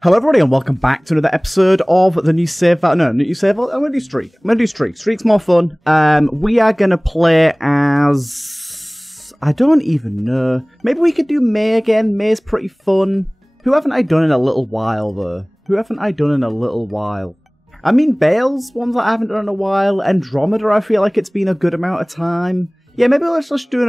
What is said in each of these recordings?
Hello everybody and welcome back to another episode of the new save no, no new save I'm gonna do streak. I'm gonna do streak. Streak's more fun. Um we are gonna play as I don't even know. Maybe we could do Mei again. Mei's pretty fun. Who haven't I done in a little while though? Who haven't I done in a little while? I mean Bale's ones that I haven't done in a while. Andromeda I feel like it's been a good amount of time. Yeah, maybe let's just do an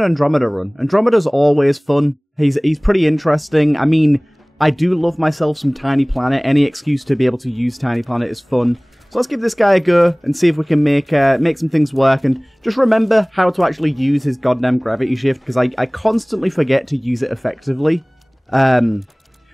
Andromeda run. Andromeda's always fun. He's he's pretty interesting. I mean, I do love myself some Tiny Planet. Any excuse to be able to use Tiny Planet is fun. So let's give this guy a go and see if we can make uh, make some things work. And just remember how to actually use his goddamn gravity shift, because I, I constantly forget to use it effectively. Um,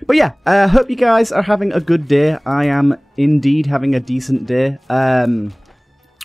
but yeah, I uh, hope you guys are having a good day. I am indeed having a decent day. Um,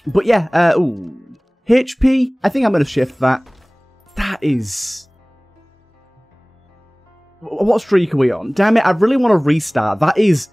but yeah, uh, ooh, HP, I think I'm going to shift that. That is what streak are we on? Damn it, I really want to restart. That is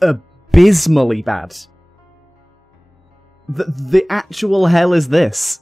abysmally bad. The, the actual hell is this?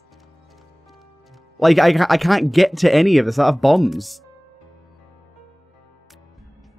Like, I, I can't get to any of this. I have bombs.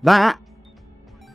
That,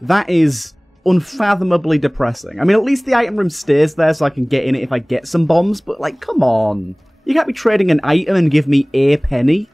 that is unfathomably depressing. I mean, at least the item room stays there so I can get in it if I get some bombs, but like, come on. You can't be trading an item and give me a penny.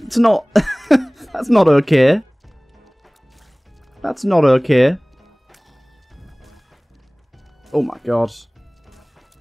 It's not... That's not okay. That's not okay. Oh my god.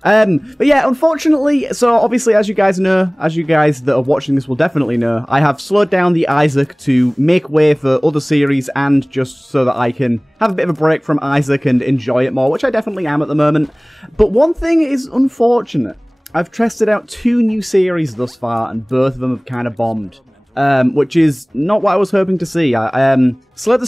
Um, but yeah, unfortunately, so obviously, as you guys know, as you guys that are watching this will definitely know, I have slowed down the Isaac to make way for other series and just so that I can have a bit of a break from Isaac and enjoy it more, which I definitely am at the moment. But one thing is unfortunate. I've tested out two new series thus far, and both of them have kind of bombed um, which is not what I was hoping to see. I, um, Slay the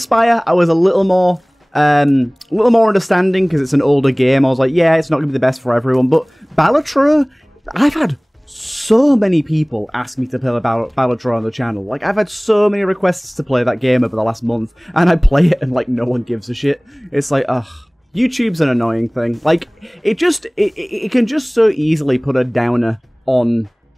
Spire, I was a little more, um, a little more understanding because it's an older game. I was like, yeah, it's not going to be the best for everyone. But Balatro, I've had so many people ask me to play Bal Balatro on the channel. Like, I've had so many requests to play that game over the last month, and I play it and, like, no one gives a shit. It's like, ugh. YouTube's an annoying thing. Like, it just, it, it, it can just so easily put a downer on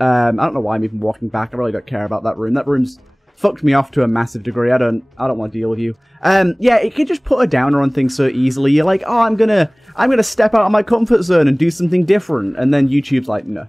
um, I don't know why I'm even walking back. I really don't care about that room. That room's fucked me off to a massive degree. I don't I don't want to deal with you. Um, yeah, it can just put a downer on things so easily. You're like, oh, I'm gonna I'm gonna step out of my comfort zone and do something different, and then YouTube's like, no,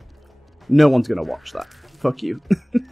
no one's gonna watch that. Fuck you.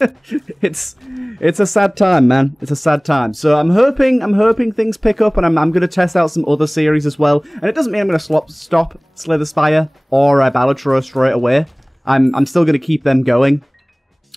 it's it's a sad time, man. It's a sad time. So I'm hoping I'm hoping things pick up, and I'm I'm gonna test out some other series as well. And it doesn't mean I'm gonna stop stop Slay the Spire or uh, Balatro straight away. I'm I'm still going to keep them going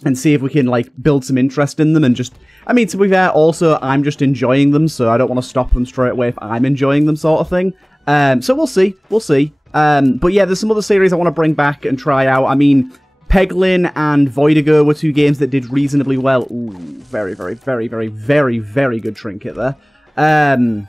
and see if we can like build some interest in them and just I mean to be fair also I'm just enjoying them so I don't want to stop them straight away if I'm enjoying them sort of thing. Um so we'll see we'll see. Um but yeah there's some other series I want to bring back and try out. I mean Peglin and Voidigo were two games that did reasonably well. Ooh, very very very very very very good trinket there. Um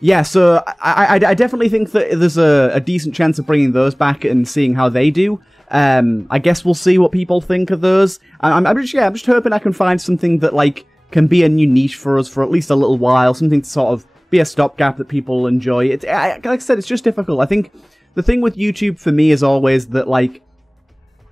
yeah, so I, I, I, definitely think that there's a, a, decent chance of bringing those back and seeing how they do. Um, I guess we'll see what people think of those. I'm, I'm just yeah, I'm just hoping I can find something that like can be a new niche for us for at least a little while, something to sort of be a stopgap that people enjoy. It's like I said, it's just difficult. I think the thing with YouTube for me is always that like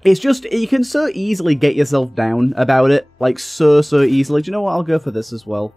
it's just you can so easily get yourself down about it, like so so easily. Do you know what? I'll go for this as well.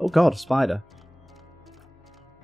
Oh god, spider.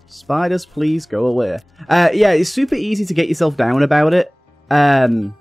Spiders, please go away. Uh, yeah, it's super easy to get yourself down about it. Um,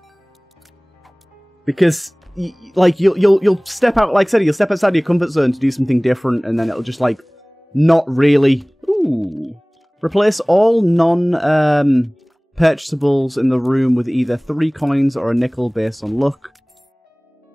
because like you'll you'll you'll step out, like I said, you'll step outside your comfort zone to do something different, and then it'll just like not really. Ooh, replace all non um purchasables in the room with either three coins or a nickel based on luck.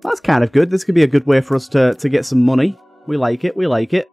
That's kind of good. This could be a good way for us to to get some money. We like it. We like it.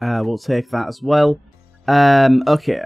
Uh, we'll take that as well. Um, okay.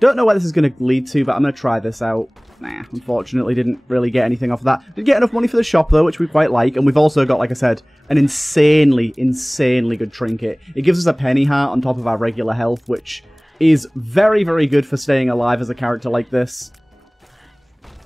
Don't know where this is going to lead to, but I'm going to try this out. Nah, unfortunately didn't really get anything off of that. Did get enough money for the shop, though, which we quite like. And we've also got, like I said, an insanely, insanely good trinket. It gives us a penny heart on top of our regular health, which is very, very good for staying alive as a character like this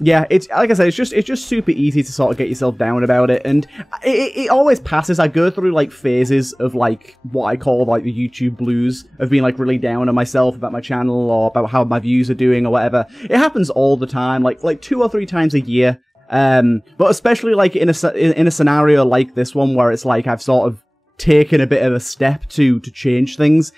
yeah, it's like I said, it's just it's just super easy to sort of get yourself down about it, and it, it always passes. I go through like phases of like what I call like the YouTube blues of being like really down on myself about my channel or about how my views are doing or whatever. It happens all the time, like like two or three times a year. Um, but especially like in a in, a scenario like this one where it's like I've sort of taken a bit of a step to to change things,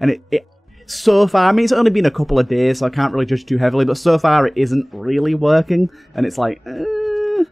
and it, it so far, I mean, it's only been a couple of days, so I can't really judge too heavily, but so far it isn't really working, and it's like, uh,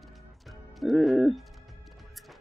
uh.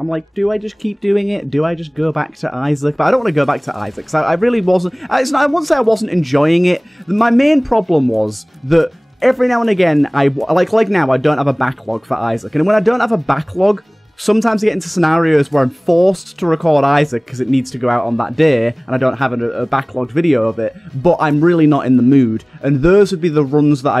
I'm like, do I just keep doing it? Do I just go back to Isaac? But I don't want to go back to Isaac, because I, I, really wasn't, I, I won't say I wasn't enjoying it. My main problem was that every now and again, I, like, like now, I don't have a backlog for Isaac, and when I don't have a backlog, Sometimes I get into scenarios where I'm forced to record Isaac because it needs to go out on that day and I don't have a, a, backlogged video of it, but I'm really not in the mood. And those would be the runs that I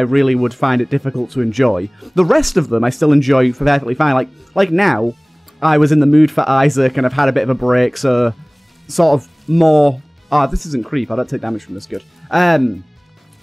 really would find it difficult to enjoy. The rest of them I still enjoy perfectly fine. Like, like now, I was in the mood for Isaac and I've had a bit of a break, so sort of more... Ah, oh, this isn't creep. I don't take damage from this. Good. Um,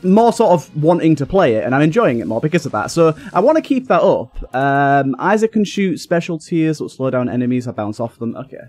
more sort of wanting to play it, and I'm enjoying it more because of that. So I want to keep that up. Um, Isaac can shoot special tears that slow down enemies. I bounce off them. Okay,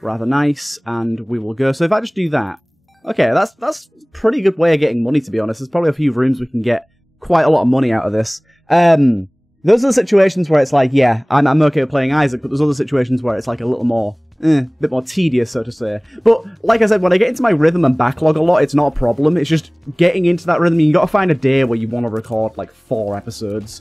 rather nice, and we will go. So if I just do that, okay, that's that's pretty good way of getting money. To be honest, there's probably a few rooms we can get quite a lot of money out of this. Um, those are the situations where it's like, yeah, I'm, I'm okay with playing Isaac, but there's other situations where it's like a little more eh, a bit more tedious, so to say. But like I said, when I get into my rhythm and backlog a lot, it's not a problem. It's just getting into that rhythm. You got to find a day where you want to record like four episodes,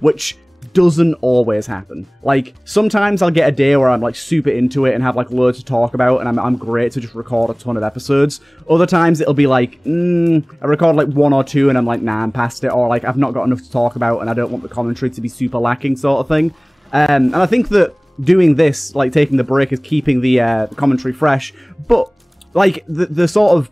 which doesn't always happen. Like, sometimes I'll get a day where I'm, like, super into it and have, like, loads to talk about, and I'm, I'm great to just record a ton of episodes. Other times it'll be like, mm, I record, like, one or two, and I'm like, nah, I'm past it, or, like, I've not got enough to talk about, and I don't want the commentary to be super lacking, sort of thing. Um, and I think that doing this, like taking the break, is keeping the uh, commentary fresh. But like the the sort of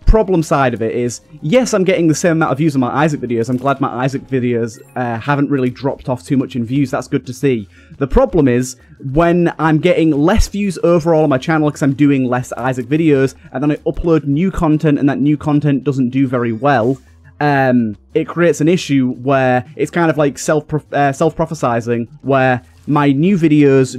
problem side of it is, yes, I'm getting the same amount of views on my Isaac videos. I'm glad my Isaac videos uh, haven't really dropped off too much in views. That's good to see. The problem is when I'm getting less views overall on my channel because I'm doing less Isaac videos, and then I upload new content, and that new content doesn't do very well. Um, it creates an issue where it's kind of like self uh, self prophesizing, where my new videos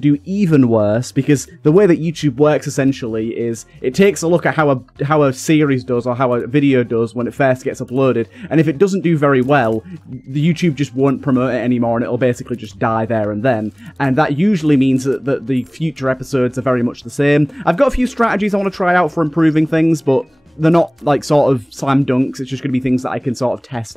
do even worse because the way that YouTube works essentially is it takes a look at how a how a series does or how a video does when it first gets uploaded, and if it doesn't do very well, the YouTube just won't promote it anymore, and it'll basically just die there and then. And that usually means that, that the future episodes are very much the same. I've got a few strategies I want to try out for improving things, but they're not like sort of slam dunks. It's just going to be things that I can sort of test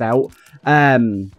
out. Um,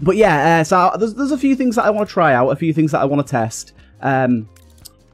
but yeah, uh, so there's, there's a few things that I want to try out, a few things that I want to test, um,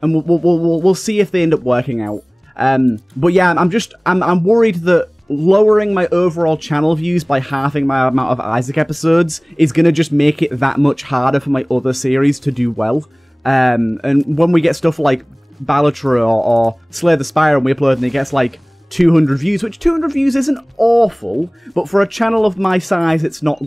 and we'll, we'll, we'll, we'll see if they end up working out. Um, but yeah, I'm just, I'm, I'm worried that lowering my overall channel views by halving my amount of Isaac episodes is going to just make it that much harder for my other series to do well. Um, and when we get stuff like Balatro or, or Slay the Spire and we upload and it gets like 200 views, which 200 views isn't awful, but for a channel of my size, it's not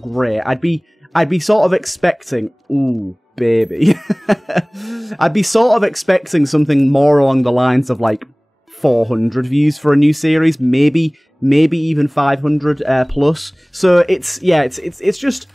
great. I'd be I'd be sort of expecting, ooh, baby. I'd be sort of expecting something more along the lines of like 400 views for a new series, maybe, maybe even 500 uh, plus. So it's yeah, it's it's it's just.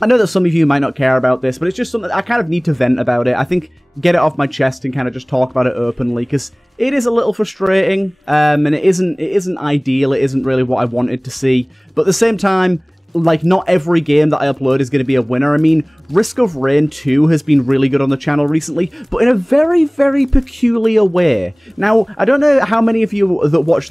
I know that some of you might not care about this, but it's just something I kind of need to vent about it. I think get it off my chest and kind of just talk about it openly because it is a little frustrating, um, and it isn't it isn't ideal. It isn't really what I wanted to see, but at the same time, like not every game that I upload is going to be a winner. I mean, Risk of Rain 2 has been really good on the channel recently, but in a very, very peculiar way. Now, I don't know how many of you that watch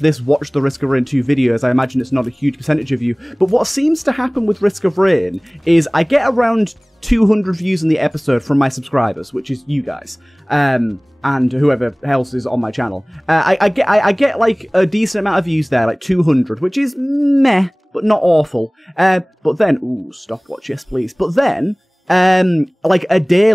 this watch the Risk of Rain 2 videos. I imagine it's not a huge percentage of you, but what seems to happen with Risk of Rain is I get around 200 views in the episode from my subscribers, which is you guys. Um, and whoever else is on my channel. Uh, I, I, get I, I, get like a decent amount of views there, like 200, which is meh but not awful. Uh, but then, ooh, stopwatch, yes please. But then, um, like a day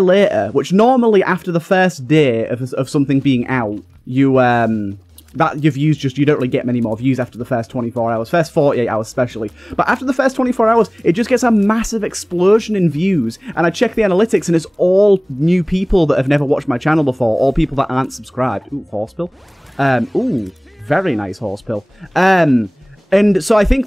later, which normally after the first day of, of something being out, you, um, that your views just, you don't really get many more views after the first 24 hours, first 48 hours especially. But after the first 24 hours, it just gets a massive explosion in views. And I check the analytics and it's all new people that have never watched my channel before, all people that aren't subscribed. Ooh, horse pill. Um, ooh, very nice horse pill. Um, and so I think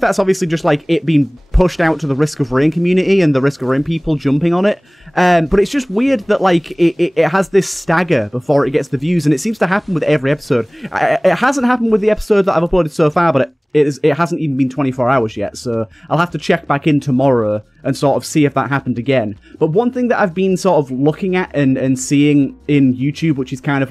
that's obviously just like it being pushed out to the Risk of Rain community and the Risk of Rain people jumping on it. Um, but it's just weird that like it, it, it, has this stagger before it gets the views, and it seems to happen with every episode. it hasn't happened with the episode that I've uploaded so far, but it it, is, it hasn't even been 24 hours yet, so I'll have to check back in tomorrow and sort of see if that happened again. But one thing that I've been sort of looking at and, and seeing in YouTube, which is kind of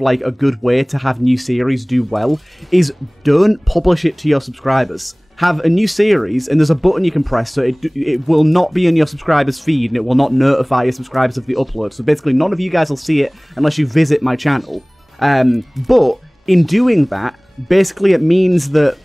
like a good way to have new series do well, is don't publish it to your subscribers. Have a new series, and there's a button you can press, so it, it will not be in your subscribers' feed, and it will not notify your subscribers of the upload. So basically, none of you guys will see it unless you visit my channel. Um, but in doing that, basically it means that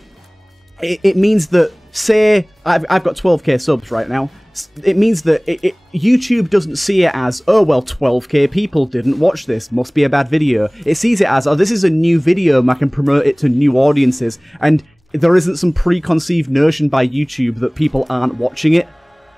it, it means that say I've, I've got 12k subs right now it means that it, it, YouTube doesn't see it as, oh, well, 12k people didn't watch this, must be a bad video. It sees it as, oh, this is a new video, and I can promote it to new audiences, and there isn't some preconceived notion by YouTube that people aren't watching it.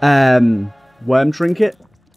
Um, worm trinket?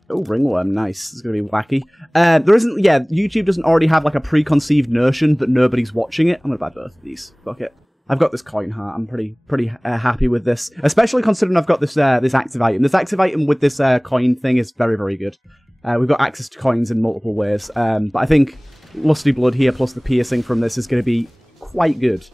Oh, ringworm, nice. It's gonna be wacky. Uh, there isn't, yeah, YouTube doesn't already have like a preconceived notion that nobody's watching it. I'm gonna buy both of these. Fuck it. I've got this coin heart. I'm pretty pretty uh, happy with this, especially considering I've got this uh, this active item. This active item with this uh, coin thing is very very good. Uh, we've got access to coins in multiple ways, um, but I think Lusty Blood here plus the piercing from this is going to be quite good.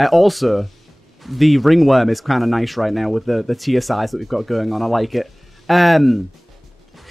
Uh, also, the ringworm is kind of nice right now with the the size that we've got going on. I like it. Um,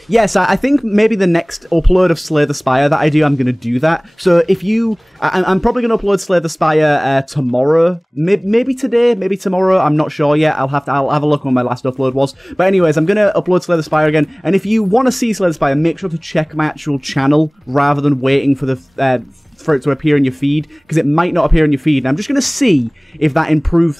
yes, I, think maybe the next upload of Slay the Spire that I do, I'm going to do that. So if you... I, am probably going to upload Slay the Spire uh, tomorrow. Maybe, maybe today, maybe tomorrow. I'm not sure yet. I'll have to I'll have a look when my last upload was. But anyways, I'm going to upload Slay the Spire again. And if you want to see Slay the Spire, make sure to check my actual channel rather than waiting for the... Uh, for it to appear in your feed because it might not appear in your feed. And I'm just going to see if that improves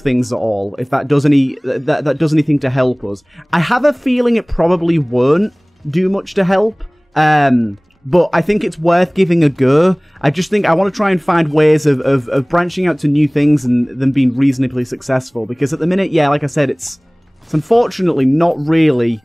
things at all, if that does any that that does anything to help us. I have a feeling it probably won't do much to help. Um, but I think it's worth giving a go. I just think I want to try and find ways of, of, of branching out to new things and them being reasonably successful. Because at the minute, yeah, like I said, it's it's unfortunately not really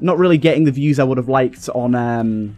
not really getting the views I would have liked on um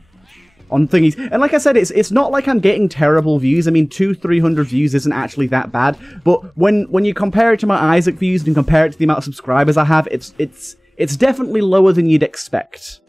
on thingies. And like I said, it's it's not like I'm getting terrible views. I mean, two, three hundred views isn't actually that bad. But when when you compare it to my Isaac views and compare it to the amount of subscribers I have, it's it's it's definitely lower than you'd expect.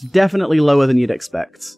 It's definitely lower than you'd expect.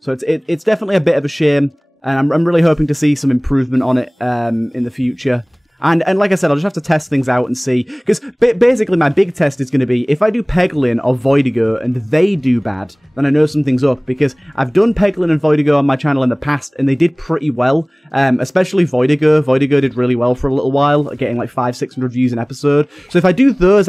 So it's it, it's definitely a bit of a shame, and I'm, I'm really hoping to see some improvement on it um, in the future. And and like I said, I'll just have to test things out and see. Because basically, my big test is going to be if I do Peglin or Voidigo and they do bad, then I know something's up. Because I've done Peglin and Voidigo on my channel in the past, and they did pretty well. Um, especially Voidigo. Voidigo did really well for a little while, getting like five, six hundred views an episode. So if I do those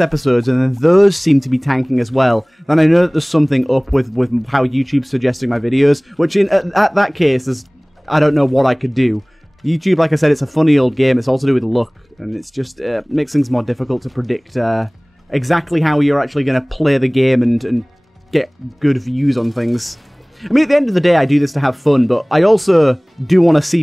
episodes and then those seem to be tanking as well, then I know that there's something up with with how YouTube's suggesting my videos. Which in at, at that case is, I don't know what I could do. YouTube, like I said, it's a funny old game. It's all to do with luck, and it's just uh, makes things more difficult to predict uh, exactly how you're actually going to play the game and, and get good views on things. I mean, at the end of the day, I do this to have fun, but I also do want to see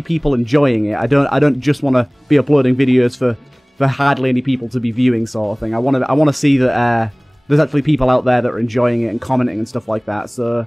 people enjoying it. I don't. I don't just want to be uploading videos for for hardly any people to be viewing, sort of thing. I want to. I want to see that uh, there's actually people out there that are enjoying it and commenting and stuff like that. So,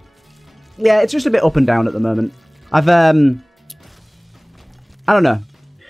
yeah, it's just a bit up and down at the moment. I've um, I don't know.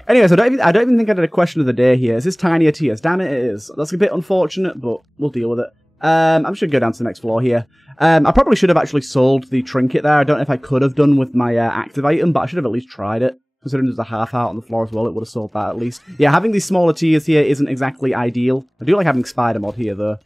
Anyways, I don't even I don't even think I did a question of the day here. Is this tinier tears? Damn it, it is. That's a bit unfortunate, but we'll deal with it. Um, I'm just gonna go down to the next floor here. Um, I probably should have actually sold the trinket there. I don't know if I could have done with my uh, active item, but I should have at least tried it. Considering there's a half heart on the floor as well, it would have sold that at least. Yeah, having these smaller tears here isn't exactly ideal. I do like having spider mod here though.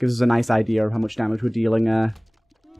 Gives us a nice idea of how much damage we're dealing. Uh,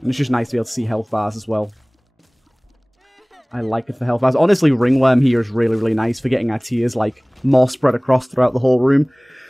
and it's just nice to be able to see health bars as well. I like it for health bars. Honestly, Ringworm here is really, really nice for getting our tears, like, more spread across throughout the whole room.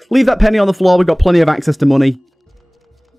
Leave that penny on the floor. We've got plenty of access to money.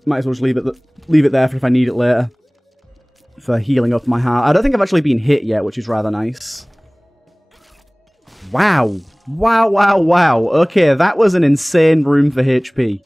Might as well just leave it, leave it there for if I need it later. For healing up my heart. I don't think I've actually been hit yet, which is rather nice. Wow. Wow, wow, wow. Okay, that was an insane room for HP.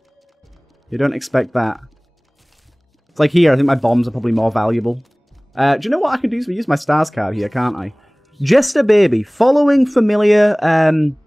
You don't expect that. It's like here, I think my bombs are probably more valuable. Uh, do you know what I can do? Use my stars card here, can't I? Jester Baby. Following familiar... Um,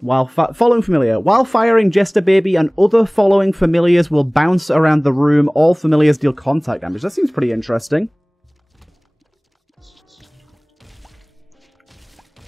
while following familiar, while firing Jester Baby and other following familiars will bounce around the room, all familiars deal contact damage. That seems pretty interesting.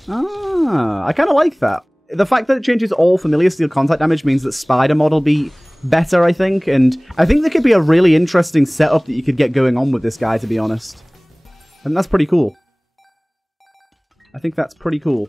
Ah, I kind of like that. The fact that it changes all familiars deal contact damage means that Spider Model be better, I think. And I think there could be a really interesting setup that you could get going on with this guy, to be honest. And that's pretty cool. I think that's pretty cool.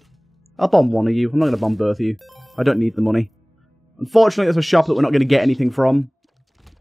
I'll bomb one of you. I'm not going to bomb both of you. I don't need the money. Unfortunately, there's a shop that we're not going to get anything from.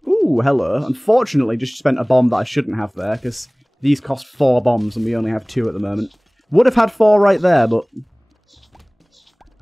Ooh, hello. Unfortunately, just spent a bomb that I shouldn't have there, because these cost four bombs and we only have two at the moment. Would have had four right there, but...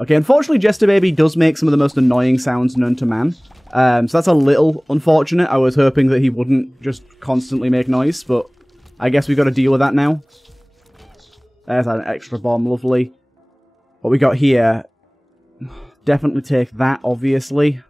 Okay, unfortunately, Jester Baby does make some of the most annoying sounds known to man. Um, so that's a little unfortunate. I was hoping that he wouldn't just constantly make noise, but I guess we've got to deal with that now. There's an extra bomb, lovely. What we got here, definitely take that, obviously.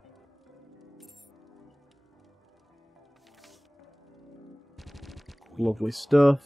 Lovely stuff.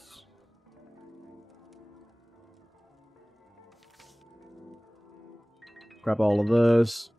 Grab all of those.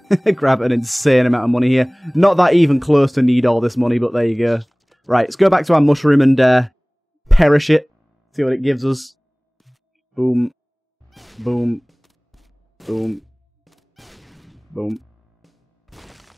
Grab an insane amount of money here. Not that even close to need all this money, but there you go. Right, let's go back to our mushroom and uh, perish it. See what it gives us. Boom. Boom. Boom. Boom.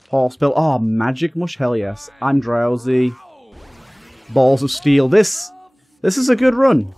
Horse pill. Oh, magic mush. Hell yes. I'm drowsy. Balls of steel. This this is a good run.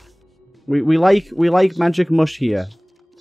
We we like we like magic mush here.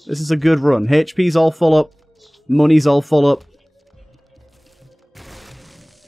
This is a good run. HP's all full up. Money's all full up.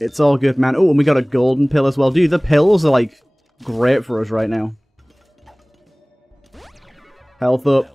It's all good, man. Oh, and we got a golden pill as well. Dude, the pills are, like, great for us right now. Health up.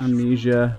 Amnesia.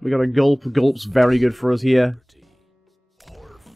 We got a gulp. Gulp's very good for us here.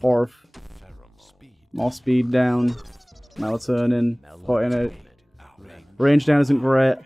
Orf. More speed down. Melatonin. Putting it. Range down isn't great.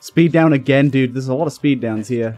Speed down again, dude. There's a lot of speed downs here.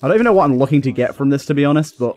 I don't even know what I'm looking to get from this, to be honest, but...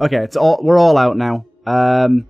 Okay, it's all we're all out now. Um,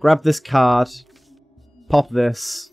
grab this card. Pop this.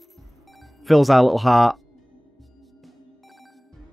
Fills our little heart.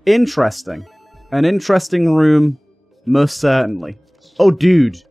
Interesting. An interesting room, most certainly. Oh, dude.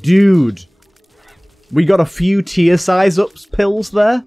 Dude. We got a few tear size ups pills there.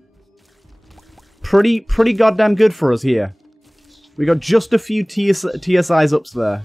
Pretty, pretty goddamn good for us here. We got just a few tear, tear size ups there.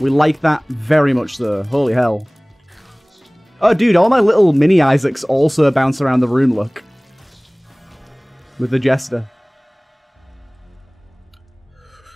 We like that very much so. Holy hell. Oh, dude, all my little mini Isaacs also bounce around the room, look. With the Jester.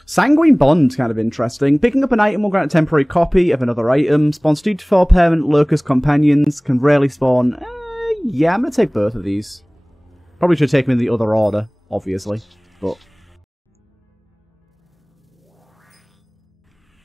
Sanguine Bond's kind of interesting. Picking up an item will grant a temporary copy of another item. Spawns 2 to 4 permanent locust companions. Can rarely spawn... Uh, yeah, I'm going to take both of these. Probably should take them in the other order, obviously. But...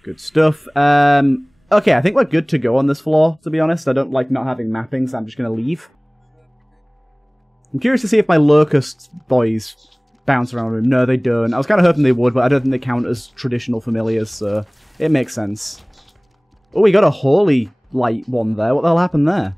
Good stuff. Um, okay, I think we're good to go on this floor, to be honest. I don't like not having mapping, so I'm just going to leave. I'm curious to see if my locust boys bounce around the room. No, they don't. I was kind of hoping they would, but I don't think they count as traditional familiars, so it makes sense. Oh, we got a holy light one there. What the hell happened there?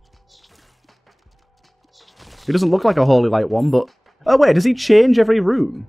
He doesn't look like a holy light one, but... Oh, wait, does he change every room?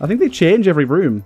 I think they change every room.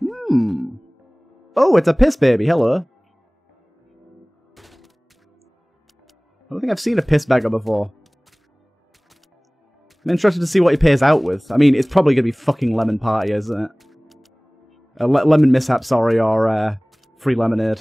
Hmm. Oh, it's a piss baby. Hello. I don't think I've seen a piss bagger before. I'm interested to see what he pays out with. I mean, it's probably going to be fucking Lemon Party, isn't it? Uh, le lemon Mishap, sorry, or uh, Free Lemonade.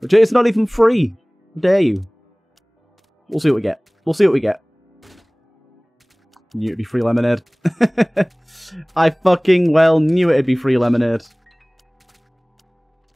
But it's not even free. How dare you? We'll see what we get. We'll see what we get. Knew it'd be free lemonade. I fucking well knew it'd be free lemonade.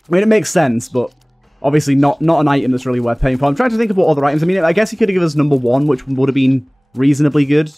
I mean, it makes sense, but obviously not not an item that's really worth paying for. I'm trying to think of what other items. I mean, I guess he could have given us number one, which would have been reasonably good.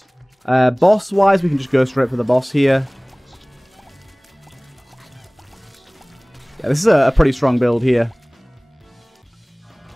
Uh, Boss-wise, we can just go straight for the boss here. Yeah, this is a, a pretty strong build here.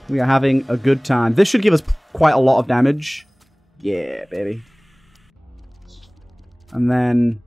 We are having a good time. This should give us quite a lot of damage. Yeah, baby. And then,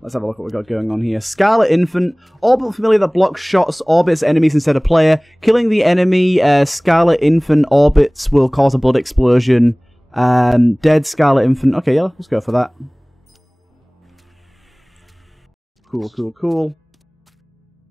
let's have a look at what we've got going on here. Scarlet Infant, orbital familiar that blocks shots, orbits enemies instead of player. Killing the enemy, uh, Scarlet Infant orbits will cause a blood explosion. Um, Dead Scarlet Infant. Okay, yeah, let's go for that. Cool, cool, cool.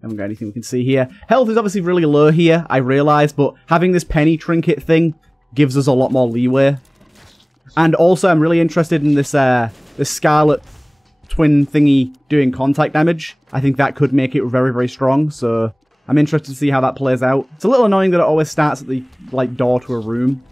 Haven't got anything we can see here. Health is obviously really low here, I realise, but having this penny trinket thing gives us a lot more leeway. And also, I'm really interested in this uh, this Scarlet twin thingy doing contact damage, I think that could make it very, very strong. So I'm interested to see how that plays out. It's a little annoying that it always starts at the like door to a room.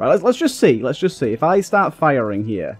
Right, let's, let's just see. Let's just see. If I start firing here...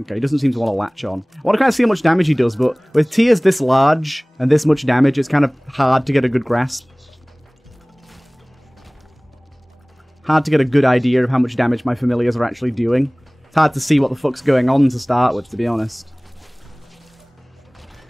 Okay, he doesn't seem to want to latch on. I want to kind of see how much damage he does, but with tears this large and this much damage, it's kind of hard to get a good grasp. Hard to get a good idea of how much damage my familiars are actually doing. It's hard to see what the fuck's going on to start with, to be honest.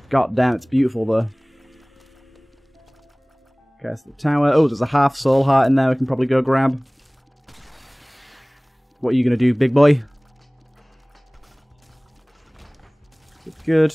God damn, it's beautiful, though. Okay, so the tower. Oh, there's a half soul heart in there we can probably go grab. What are you going to do, big boy? Good.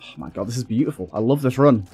Oh my god, this is beautiful. I love this run.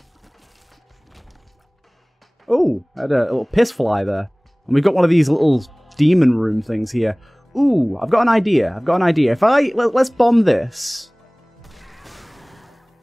Oh, I had a little piss fly there. And we've got one of these little demon room things here. Ooh, I've got an idea. I've got an idea. If I... Let, let's bomb this.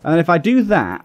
And if I do that,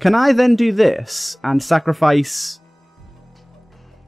can I then do this and sacrifice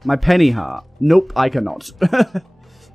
my penny heart? Nope, I cannot.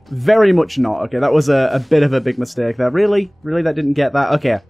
Very much not. Okay, that was a, a bit of a big mistake there. Really? Really, that didn't get that? Okay.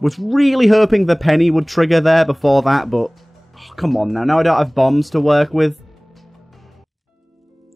Was really hoping the penny would trigger there before that, but... Oh, come on now. Now I don't have bombs to work with.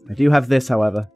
I do have this, however.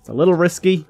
It's a little risky.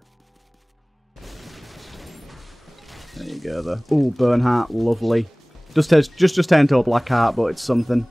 There you go, though. Ooh, Bernhardt, lovely. Just just just turned to a black heart, but it's something.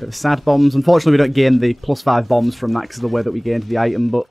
Bit of sad bombs. Unfortunately, we don't gain the plus five bombs from that because of the way that we gained the item, but...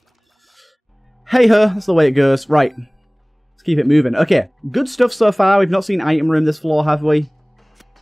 Hey ho, that's the way it goes. Right. Let's keep it moving. Okay, good stuff so far. We've not seen item room this floor, have we?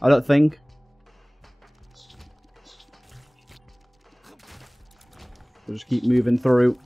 I don't think. We'll just keep moving through.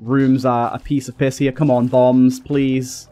Rooms are a piece of piss here. Come on, bombs, please.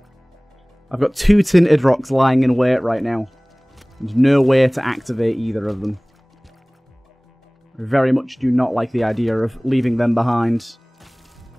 I've got two tinted rocks lying in wait right now. There's no way to activate either of them. Very much do not like the idea of leaving them behind.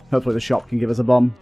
Hopefully the shop can give us a bomb.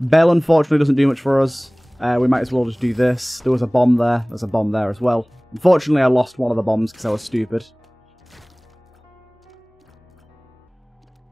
Bell, unfortunately, doesn't do much for us. Uh, we might as well just do this. There was a bomb there. There's a bomb there as well. Unfortunately, I lost one of the bombs because I was stupid.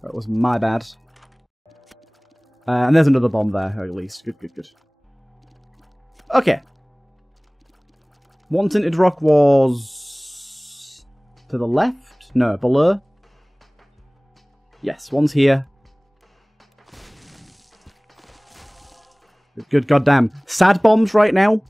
That was my bad. Uh, and there's another bomb there, at least. Good, good, good. Okay. One tinted rock was... to the left? No, below. Yes, one's here. Good, goddamn. Sad bombs right now.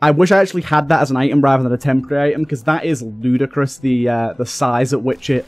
I wish I actually had that as an item rather than a temporary item, because that is ludicrous, the uh, the size at which it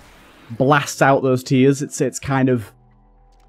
blasts out those tears. It's it's kind of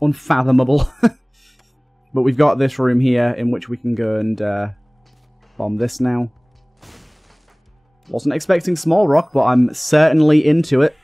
unfathomable. but we've got this room here in which we can go and uh, bomb this now. Wasn't expecting small rock, but I'm certainly into it.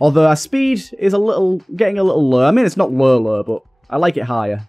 Although our speed is a little getting a little low. I mean, it's not low low, but I like it higher.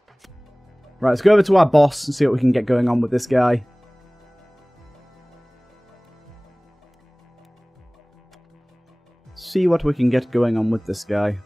Right, let's go over to our boss and see what we can get going on with this guy. see what we can get going on with this guy.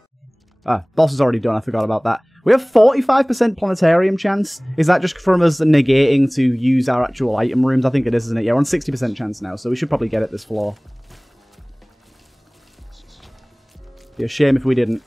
Ah, boss is already done. I forgot about that. We have 45% planetarium chance. Is that just from us negating to use our actual item rooms? I think it is, isn't it? Yeah, we're on 60% chance now, so we should probably get it this floor. Be a shame if we didn't.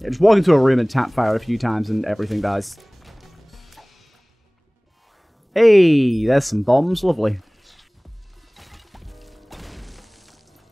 Yeah, just walk into a room and tap fire a few times and everything dies. Hey, there's some bombs. Lovely.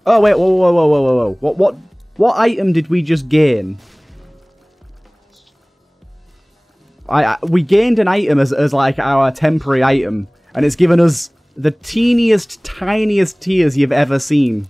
Oh, wait, whoa, whoa, whoa, whoa, whoa, whoa. What, what, what item did we just gain? I, I we gained an item as, as like our temporary item, and it's given us the teeniest, tiniest tears you've ever seen.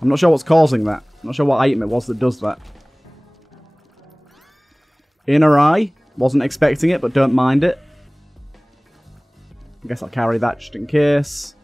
I'm not sure what's causing that. I'm not sure what item it was that does that. Inner eye. Wasn't expecting it, but don't mind it. I guess I'll carry that just in case.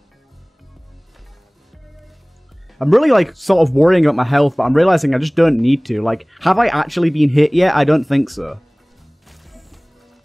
I'm really, like, sort of worrying about my health, but I'm realizing I just don't need to. Like, have I actually been hit yet? I don't think so.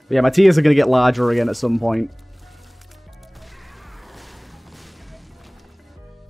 But yeah, my tears are going to get larger again at some point.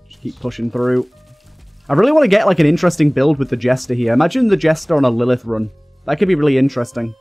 Just keep pushing through. I really want to get, like, an interesting build with the Jester here. Imagine the Jester on a Lilith run. That could be really interesting.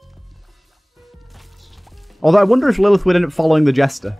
Although I wonder if Lilith would end up following the Jester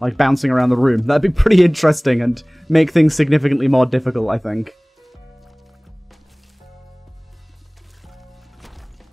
like bouncing around the room. That'd be pretty interesting and make things significantly more difficult, I think.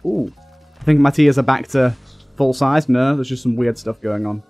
Ooh. I think my tears are back to full size. No, there's just some weird stuff going on.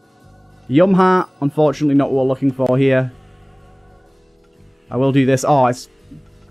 Yum Heart, unfortunately not what we're looking for here. I will do this. Oh, it's...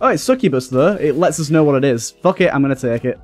Oh, it's Succubus, though. It lets us know what it is. Fuck it, I'm going to take it.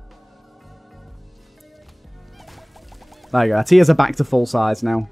There you go. Our tears are back to full size now.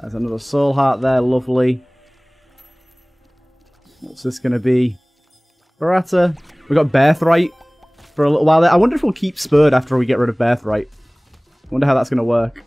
There's another soul heart there. Lovely. What's this going to be? Barata. We got Birthright for a little while there. I wonder if we'll keep Spurred after we get rid of Birthright. I wonder how that's going to work.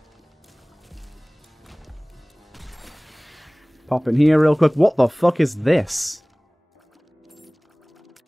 Pop in here real quick. What the fuck is this?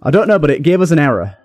I don't know, but it gave us an error.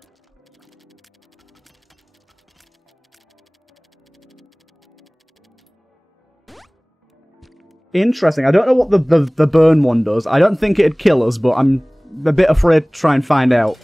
Interesting. I don't know what the, the, the burn one does. I don't think it'd kill us, but I'm a bit afraid to try and find out.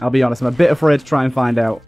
I'll be honest, I'm a bit afraid to try and find out.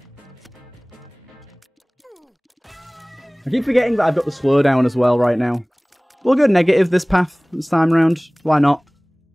I keep forgetting that I've got the slowdown as well right now. We'll go negative this path this time round. Why not?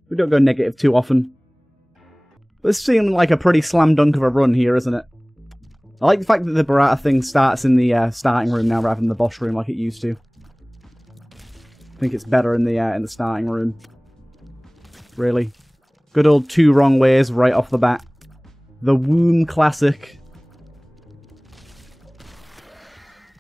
We don't go negative too often. This seems like a pretty slam dunk of a run here, isn't it? I like the fact that the Barata thing starts in the uh, starting room now rather than the boss room like it used to. I think it's better in the uh, in the starting room. Really. Good old two wrong ways right off the bat. The Womb Classic.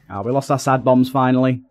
Ah, oh, we lost our sad bombs finally.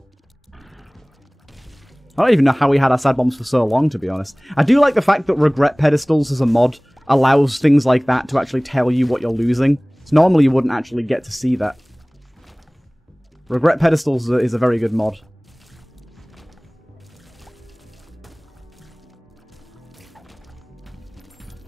I don't even know how we had our sad bombs for so long, to be honest. I do like the fact that regret pedestals as a mod allows things like that to actually tell you what you're losing. So normally you wouldn't actually get to see that. Regret pedestals is a very good mod.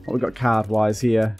What we got card-wise here?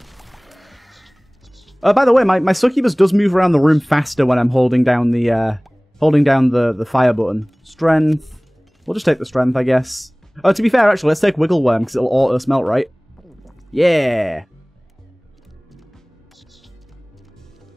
Uh, by the way, my, my succubus does move around the room faster when I'm holding down the uh, holding down the, the fire button. Strength. We'll just take the strength, I guess. Oh, to be fair, actually, let's take Wiggle Worm, because it'll auto-smelt, right? Yeah!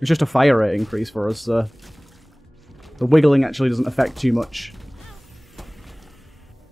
It's just a fire rate increase for us, so... The wiggling actually doesn't affect too much.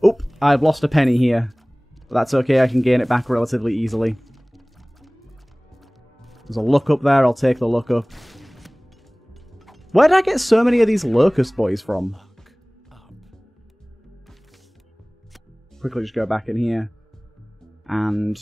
Oop, I've lost a penny here. But that's okay, I can gain it back relatively easily. There's a look up there, I'll take the look up. Where did I get so many of these locust boys from? Quickly just go back in here. And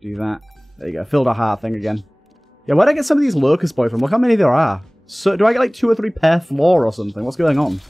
do that. There you go, filled our heart thing again. Yeah, where did I get some of these locust boys from? Look how many there are. So, do I get like two or three per floor or something? What's going on?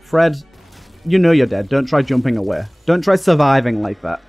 Fred, you know you're dead. Don't try jumping away. Don't try surviving like that.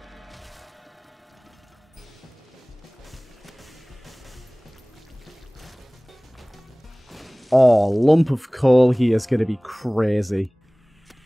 Oh, lump of coal here is going to be crazy.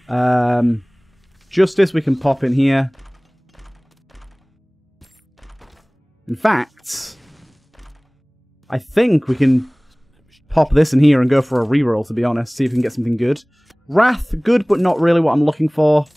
Um, Justice we can pop in here. In fact, I think we can pop this in here and go for a reroll, to be honest. See if we can get something good. Wrath, good, but not really what I'm looking for.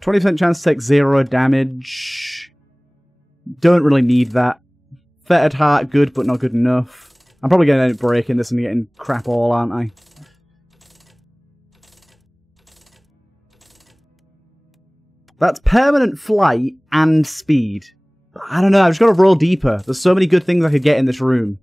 20% chance to take zero damage. Don't really need that. Fettered Heart, good, but not good enough. I'm probably going to end up breaking this and getting crap all, aren't I? That's permanent flight and speed. I don't know, I've just got to roll deeper. There's so many good things I could get in this room.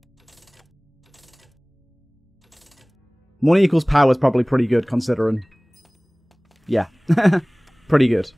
Money equals power is probably pretty good, considering. Yeah. pretty good.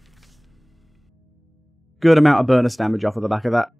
Good amount of bonus damage off of the back of that.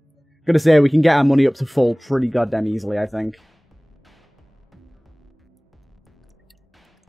Gonna say, we can get our money up to full pretty goddamn easily, I think.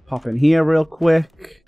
Pop in here real quick.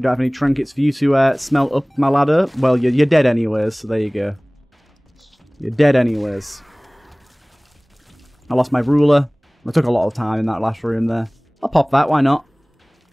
Don't have any trinkets for you to uh, smelt up my ladder. Well, you're, you're dead anyways, so there you go. You're dead anyways. I lost my ruler. I took a lot of time in that last room there. I'll pop that, why not?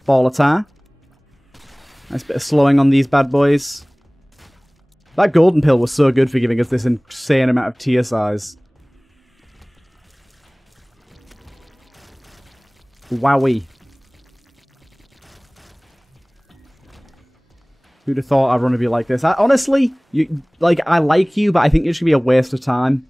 Ball attack. Nice bit of slowing on these bad boys. That golden pill was so good for giving us this insane amount of size. Wowie. Who'd have thought I'd run to be like this? I, honestly, you like I like you, but I think it should be a waste of time.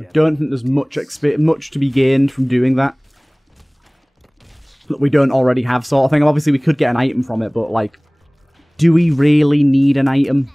I don't think there's much much to be gained from doing that. that we don't already have sort of thing. Obviously, we could get an item from it, but, like, do we really need an item?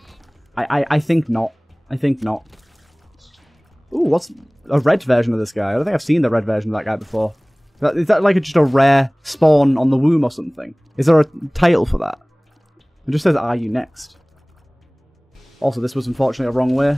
I, I, I think not. I think not. Ooh, what's a red version of this guy? I don't think I've seen the red version of that guy before. Is that, is that like a, just a rare spawn on the womb or something? Is there a title for that? It just says, are you next? Also, this was unfortunately a wrong way.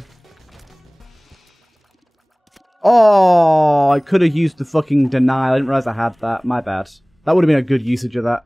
Oh, I could have used the fucking denial. I didn't realize I had that. My bad. That would have been a good usage of that.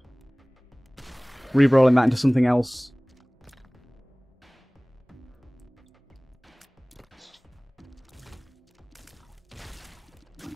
Re-rolling that into something else.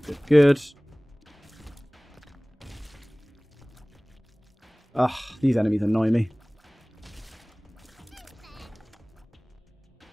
Good, good. Ugh, these enemies annoy me.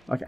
Okay.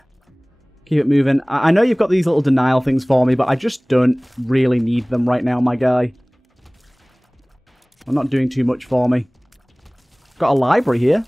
Keep it moving. I, I know you've got these little denial things for me, but I just don't really need them right now, my guy. I'm not doing too much for me. Got a library here.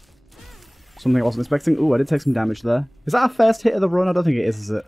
Something I wasn't expecting. Ooh, I did take some damage there. Is that our first hit of the run? I don't think it is, is it?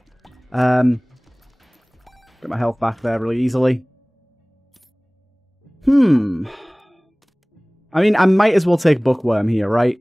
Um, get my health back there really easily. Hmm. I mean, I might as well take Bookworm here, right?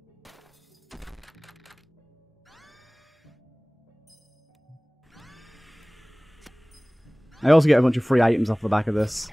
I also get a bunch of free items off the back of this.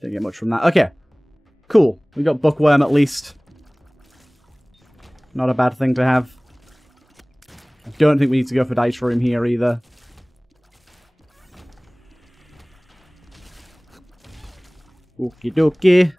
Didn't get much from that. Okay. Cool. We got Bookworm at least. Not a bad thing to have. I don't think we need to go for Dice Room here either. Okie dokie.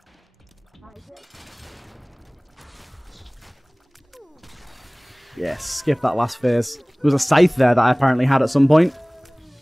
Yes, skip that last phase. There was a scythe there that I apparently had at some point.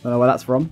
Don't know where that's from.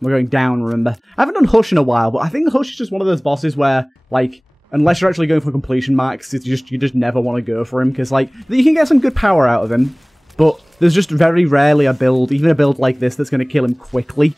We're going down, remember. I haven't done Hush in a while, but I think Hush is just one of those bosses where, like, unless you're actually going for completion marks, it's just you just never want to go for him, because, like, you can get some good power out of him, but there's just very rarely a build, even a build like this, that's going to kill him quickly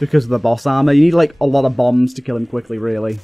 because of the boss armor. You need, like, a lot of bombs to kill him quickly, really.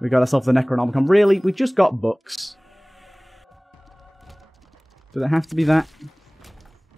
We got ourselves the Necronomicon. Really? We just got books. Does it have to be that?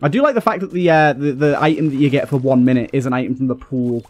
I do like the fact that the, uh, the the item that you get for one minute is an item from the pool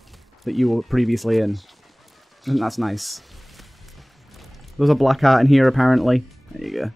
that you were previously in. I think that's nice. There's a black art in here, apparently. There you go.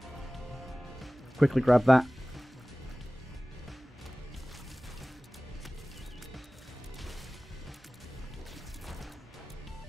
Quickly grab that.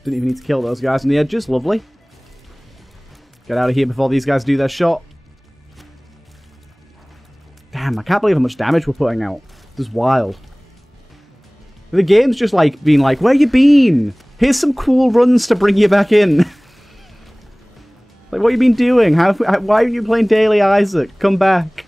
Didn't even need to kill those guys on the edges. Lovely. Get out of here before these guys do their shot. Damn, I can't believe how much damage we're putting out. This is wild. The game's just like being like, where you been? Here's some cool runs to bring you back in. like, what you been doing? How, why are you playing Daily Isaac? Come back.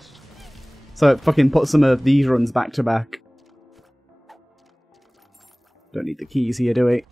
So it fucking put some of these runs back to back. Don't need the keys here, do we?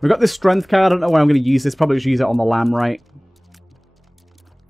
We've got this strength card. I don't know where I'm going to use this. Probably just use it on the lamb, right?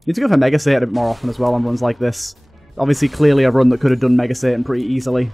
Need to go for Mega Satan a bit more often as well on runs like this. Obviously, clearly a run that could have done Mega Satan pretty easily.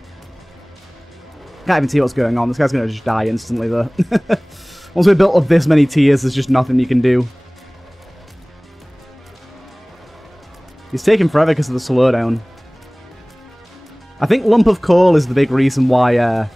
Can't even see what's going on. This guy's going to just die instantly, though. Once we've built up this many tears, there's just nothing you can do. He's taking forever because of the slowdown. I think Lump of Coal is the big reason why uh,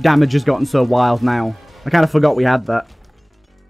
damage has gotten so wild now. I kind of forgot we had that.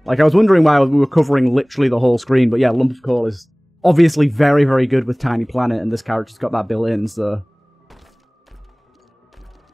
Like, I was wondering why we were covering literally the whole screen, but yeah, Lump of Coal is obviously very, very good with Tiny Planet, and this character's got that built in, so...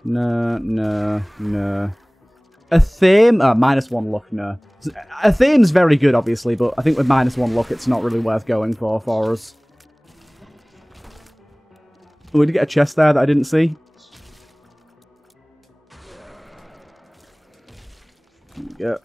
No, no, no. A theme? Uh, minus one luck, no. A theme's very good, obviously, but I think with minus one luck, it's not really worth going for for us. Oh, we did get a chest there that I didn't see. Yeah.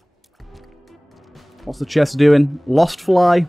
What's the chest doing? Lost Fly.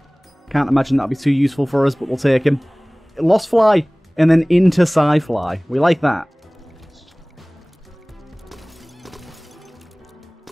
Can't imagine that'd be too useful for us, but we'll take him. Lost Fly, and then into Sci-Fly. We like that.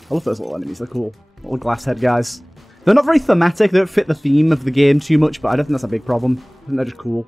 I love those little enemies, they're cool. Little glass head guys. They're not very thematic, they don't fit the theme of the game too much, but I don't think that's a big problem. I think they're just cool.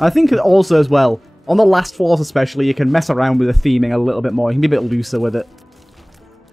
I think also as well, on the last floors especially, you can mess around with the theming a little bit more. You can be a bit looser with it.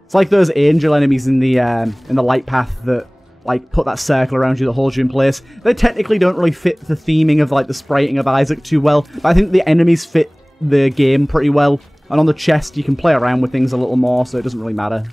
It's like those angel enemies in the um, in the light path that like put that circle around you that holds you in place. They technically don't really fit the theming of like the spriting of Isaac too well, but I think the enemies fit the game pretty well. And on the chest, you can play around with things a little more, so it doesn't really matter.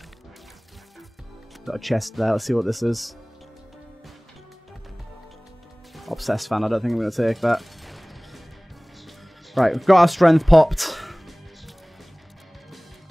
Got a chest there. Let's see what this is. Obsessed fan. I don't think I'm going to take that. Right, we've got our strength popped.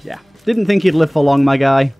Yeah. Didn't think he'd live for long, my guy.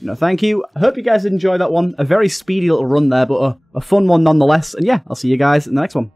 No, thank you. I hope you guys did enjoy that one. A very speedy little run there, but a, a fun one nonetheless. And yeah, I'll see you guys in the next one.